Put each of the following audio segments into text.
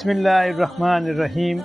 બિસ્મિલ્લાહિર રહીમ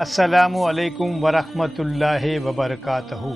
અસલામુ અલૈકુમ વરહમતુલ્લાહિ વબરકાતહુ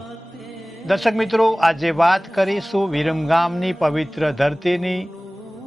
દર્શક મિત્રો, આજે વાત કરીશું વિરમગામની પવિત્ર ધરતીની,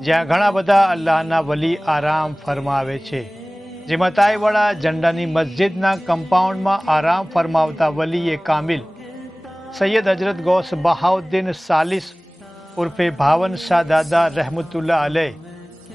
જ્યાં ઘણા બધા અલ્લાહના વલી આરામ ફરમાવે છે. જેમાં તાઈવાળા ઝંડાની મસ્જિદના કમ્પાઉન્ડમાં આરામ ફરમાવતા વલીએ કામિલ, સૈયદ હજરત ગૌસ બહાઉદ્દીન સાલિસ ઉર્ફે ભાવન શાહ દાદા રહેમતુલ્લા અલય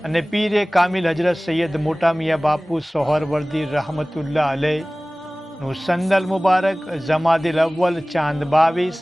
અને પીરે કામિલ હજરત સૈયદ મોટા મિયા બાપુ સોહરવર્દી રહમતુલ્લા અલયનું સંદલ મુબારક જમાદિલ અવ્વલ ચાંદ બાવીસ,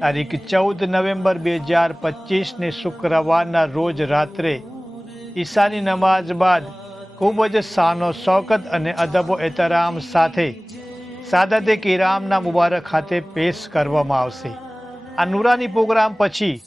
તારીખ ચૌદ નવેમ્બર બે હજાર પચીસને શુક્રવારના રોજ રાત્રે ઈશાની નમાઝ બાદ ખૂબ જ સાનો શોકત અને અદબો એતરામ સાથે સાદતે કિરામના મુબારક ખાતે પેશ કરવામાં આવશે. આ નુરાની પ્રોગ્રામ પછી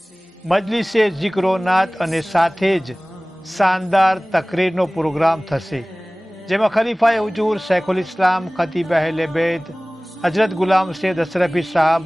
મજલિસે જિક્રોનાથ અને સાથે જ શાનદાર તકરીરનો પ્રોગ્રામ થશે, જેમાં ખલીફાએ હુજૂર શૈખુલ ઇસ્લામ, ખતીબ અહેલે બેદ હજરત ગુલામ સૈદ અશરફી સાહેબ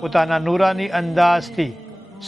પોતાના નૂરાની અંદાજથી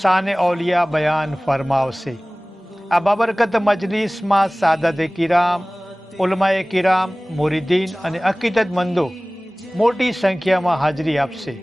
શાને ઓલિયા બયાન ફરમાવશે. આ બાબરકત મજલિસમાં એ કિરામ, ઉલમાએ કિરામ, મુરીદીન અને અકીદતમંદો મોટી સંખ્યામાં હાજરી આપશે.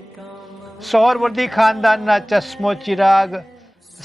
સોહરવર્દી ખાનદાનના ચશ્મો ચિરાગ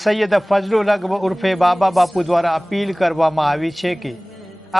સૈયદ ફજલુલ અક ઉર્ફે બાબા બાપુ દ્વારા અપીલ કરવામાં આવી છે કે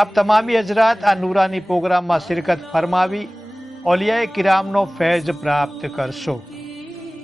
આપ તમામી હજરાત આ નૂરાની પ્રોગ્રામમાં શિરકત ફરમાવી, ઓલિયાએ કિરામનો ફૈઝ પ્રાપ્ત કરશો.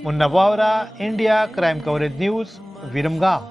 Munawara India crime coverage news, Viramgam.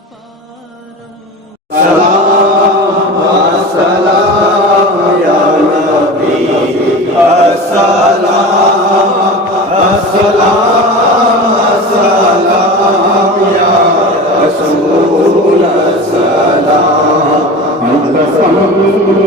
أنت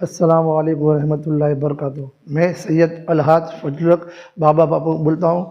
अस्सलाम वालेकुम रहमतुल्लाहि वरकatuh मैं सैयद अलहाज फजलक बाबा बापू बोलता हूँ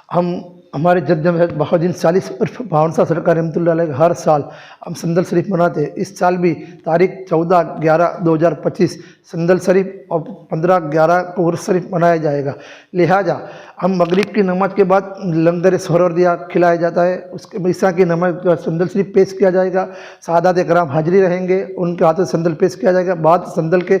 हम, हमारे जद्द में बहाउद्दीन चालीस उर्फ़ बावन सा सरकार अलैह हर साल हम संदल शरीफ मनाते इस साल भी तारीख चौदह ग्यारह दो हज़ार पच्चीस, संदल शरीफ और पंद्रह ग्यारह को उर्स शरीफ मनाया जाएगा। लिहाजा हम मगरिब की नमाज़ के बाद लंगर दिया खिलाया जाता है। उसके ईसा की नमाज़ के बाद संदल शरीफ पेश किया जाएगा। सादात कराम हाजिरी रहेंगे, उनके हाथों संदल पेश किया जाएगा। बाद संदल के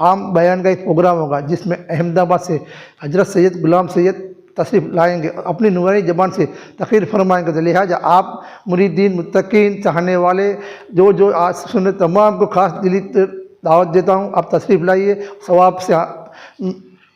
आम बयान का एक प्रोग्राम होगा, जिसमें अहमदाबाद से हज़रत सैयद गुलाम सैयद तशरीफ़ लाएँगे, अपनी नूरानी ज़बान से तखीर फरमाएँगे तो लिहाजा आप मुरीदीन मुतकीन चाहने वाले, जो जो आज सुने तमाम को खास दिली दावत देता हूँ, आप तशरीफ़ लाइए, सवाब से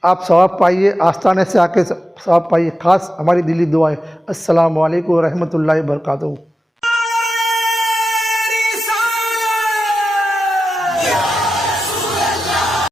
आप सवाब पाइए, आस्थाने से आके सवाब पाइए, खास हमारी दिली दुआएँ। असलकम वरहमल वबरकातुहू।